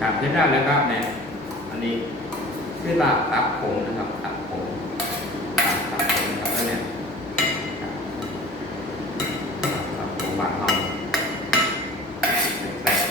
ครับเสร็จแล้แล้วครับเนี่ยอันนี้คือลาบตับผงนะครับตับผงลาบตับผงครับแล้วเนี่ยครับตับผงบางเอาแปลก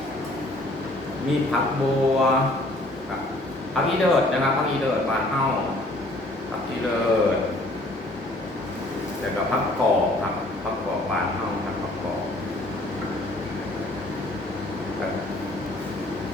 ๆมีผักบัวครับผักอีเดิร์ดนะครับผักอีเดิร์ดบานเฮาผักอีเดิร์ดแล้วก็ผักกอกผักผักกอกบานเฮาผักผักกอกค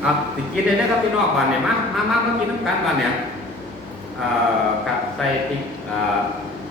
รับอะสิกินได้นะครับพี่น้องบ้านเนี่ยมามามามากินน้ำกันบ้านเนี่ยกับใส่พริก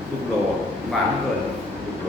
ลูกโลหวานเกินลูกโล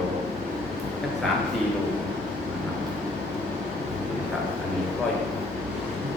สักสามสี่ลูกนะครับอันนี้ก้อย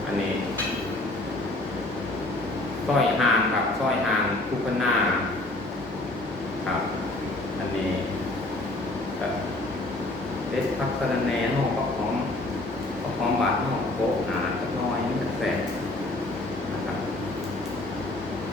อันนี้ก้อยหางครับก้อยหางคุกนาครับ อันนี้ครับเดสพักสะระแหน่ห้องของเอาความบาดของโกหนาสักหน้อยนี่แสบนะครับ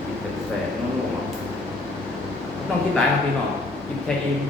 กินเป็นแสบนุ่มๆไม่ ต้องคิดหลายครับพี่น้องกินแค่อิ่ม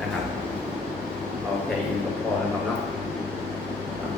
นะครับเอาแค่อิ่มก็พอแล้วครับเนาะ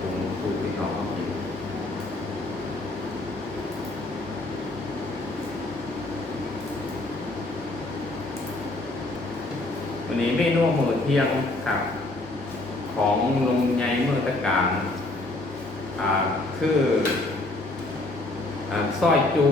ปรุงสูตรพี่น้องเขากินวันนี้เมนูมื้อเที่ยงครับของลุงใหญ่เมื่อตะการอ่าคืออ่าซอยจุ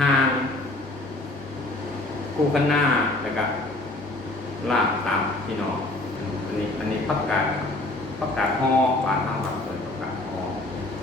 หาง กูกันหน้าแล้วก็ลาบตับพี่น้องอันนี้อันนี้พักกาดพักกาดห่อหวานข้าวผักเปิดพักกาดห่อ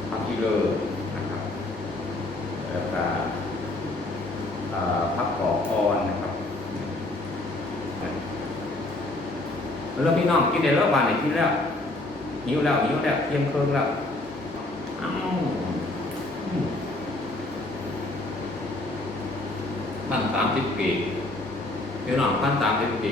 ผักอีเลอร์นะครับแล้วก็พักกออ่อนนะครับแล้วพี่น้องกินได้แล้วบานไหนกินแล้วหิวแล้วหิวแล้วเยี่ยมเครื่องแล้วอ้าวอืมพันสามสิบปี พี่น้องพันสามสิบปี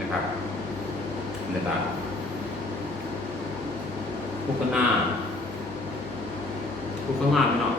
นะครับนะครับคุกหน้าคุกหน้าพี่น้อง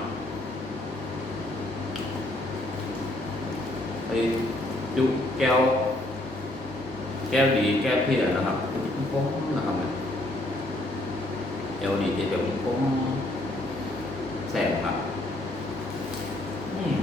ไปจุแก้ว แก้วดีแก้วเพี้ยนะครับคุ้มนะครับเนี่ยแก้วดีจะคุ้มๆแสบครับอืม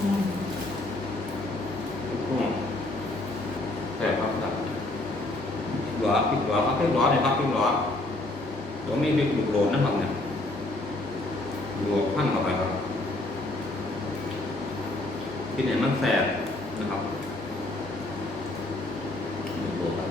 อืมแสบครับครับพริกหลอพริกหลอครับพริกหลอเนี่ยครับพริกหลอตัวมีพริกลูกโดนนะ ครับเนี่ยลวกขั้นเข้าไปครับที่ไหนมันแสบนะครับดูครับ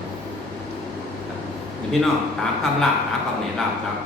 พี่น้องตามคำลาบตามคำเนี่ยลาบครับ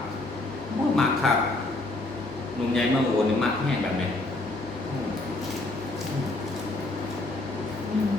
มากครับนุ่มใหญ่มาโอ้นี่มากแห้งแบบนี้อืมอืม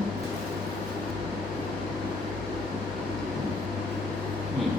อืม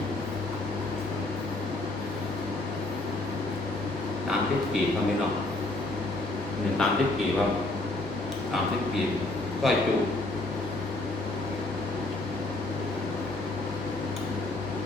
ตามที่ปีครับพี่น้องเนี่ยตามที่ปีครับสามสิบปีก้อยจู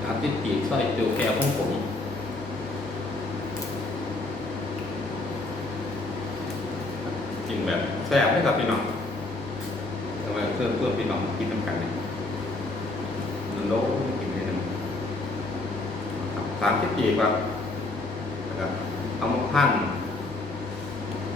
สามสิบปีก้อยจูแก้วของผมกินแบบแซ่บให้กับพี่น้องทำไมเพื่อนเพื่อนพี่น้องกินน้ำกันเนี่ยมันโลกกินให้น้ำสามสิบปีกว่านะครับ เอามาพัง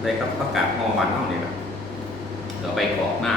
ได้กับประกาศหอวันเท่านี้แหละเดี๋ยวไปกรอกหน้า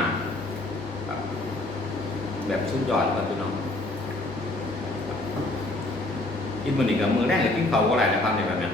แบบสุดยอดครับพี่น้องกินมือหนึ่งกับมือแรกกับกินเขาก็ไรนะครับในแบบเนี้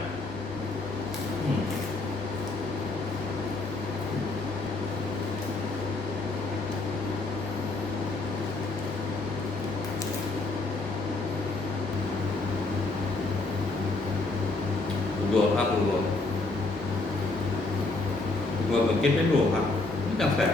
รวมครับรวมรวมเหมือนกินเป็นรวมครับไม่จังแสบ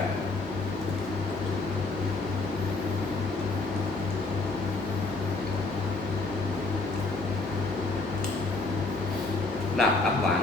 ลาบอับหวาน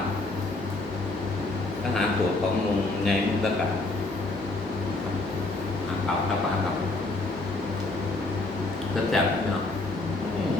อาหารโปรดของมุงในมุตะกันอาหารเก่าครับอาหารเก่าแซ่บๆเนาะอืม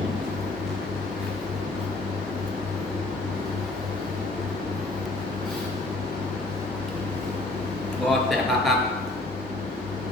ก็แสบครับครับ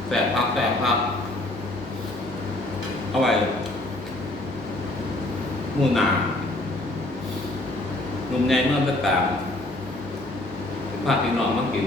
แสบครับแสบครับเอาไว้มูนาหนุ่มในเมื่อประกาศภาพพี่น้องมากิน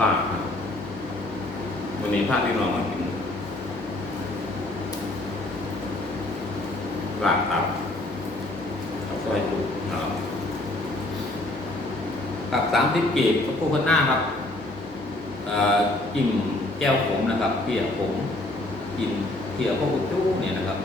ปากครับวันนี้ภาพพี่น้องมากินหลาบตับเอาซอยจุครับ กับสามสิบกีบกับผู้คนหน้าครับเอ่มแก้วผมนะครับเปียกผมกินเปียกพวกกุจู้เนี่ยนะครับ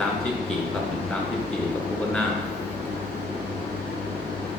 สามสิบกีบครับสามสิบกีบกับผู้คนหน้า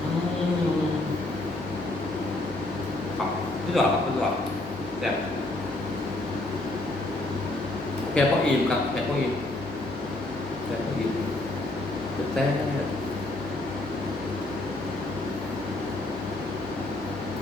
อืมครับพี่หลอดครับพี่หลอดแซ่บแกพออิ่มครับแกพออิ่มแกพออิ่มแซ่บ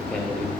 แกพออิ่ม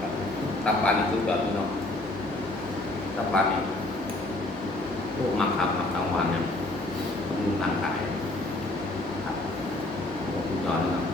ตับปลานี่คือแบบนี้เนาะตับปลานี่พวกมักขับมักกลางวันเนี่ ยบำรุงร่างกายครับโอ้คุณยอดนะครับ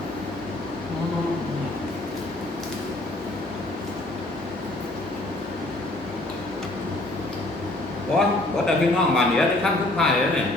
โอ้ยโอ้แต่พี่น้องบ้านนี้แล้วที่ขั้นทุกท่ายแล้วเนี่ย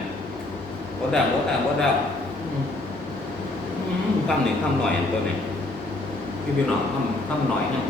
โอ้แต่โอ้แต่โอ้แต่อืมอืมทำหนึ่งทำหน่อยตัวนี้พี่พี่น้องทำทำหน่อยเนี่ย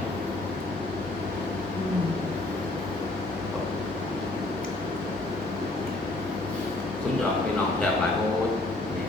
คุณยอดไปนอกจากไปโอ้ย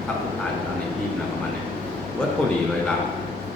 ครับสุดท้ายตอนนี้ยิ้มนะประมาณนี้วิร์ดพอดีเลยหลับ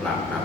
หลับครับ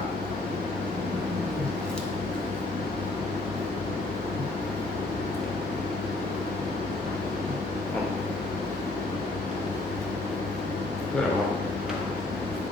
เพื่ออะไรวะ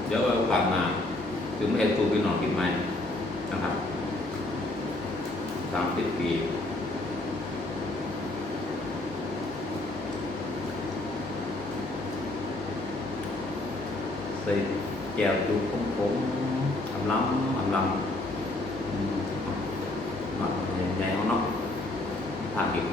เดี๋ยวเอาผ่านมา ถึงไม่เห็นตูพี่น้องกินไหมนะครับสามสิบปี ใส่แก้วดูผมผมทำล้ำทำล้ำอืมหน่อยใหญ่ๆเอาเนาะทานอีก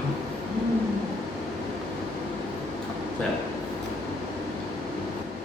แซ่บ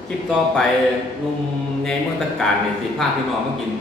คลิปต่อไปนุ่มในเมื่อตะการเนี่ยสิพาพี่น้องมากิน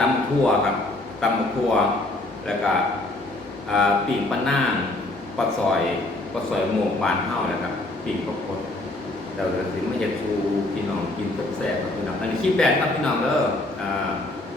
ตำทั่วครับตำทั่วแล้วก็อ่าปีกปลาน่างปลาซอยปลาซอยหมวกบานเท่านะครับปีกปลาคด เดี๋ยวเราถึงมาเห็ดชูพี่น้องกินแซ่บๆครับพี่น้องอันนี้คลิปแรกครับพี่น้องเด้ออ่า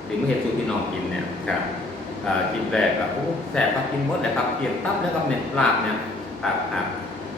ถึงมาเห็ดชูพี่น้องกินเนี่ยครับอ่าคลิปแรกก็โอ้แซ่บครับกินหมดเลยครับเกี่ยวตับแล้วก็เม็ดลาบเนี่ยครับครับ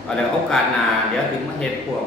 เอาเดี๋ยวโอกาสหน้าเดี๋ยวถึงมาเห็ดพวก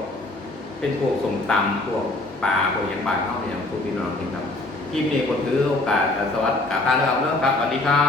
เป็นพวกสมตำพวกปลาพวกอย่างปลาเข้าเนี่ยชูพี่น้องกินครับคลิปนี้ก็ถือโอกาสสวัสดีครับเริ่มครับสวัสดีครั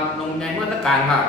บนุ่มใหญ่เมื่อตะการครับ